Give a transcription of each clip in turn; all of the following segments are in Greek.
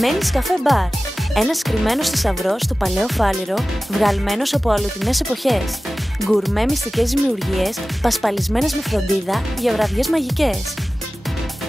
Μένεις καφέ μπαρ. Ένα κρυμμένο θησαυρό στο παλαιό φάληρο, βγαλμένος από αλλοτινέ εποχές. Γκουρμέ μυστικές δημιουργίες, πασπαλισμένες με φροντίδα για βραδιές μαγικές.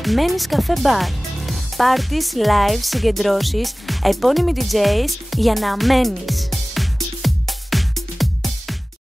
Μένεις καφέ μπαρ. Parties, live, συγκεντρώσεις, επώνυμοι DJs για να μένεις.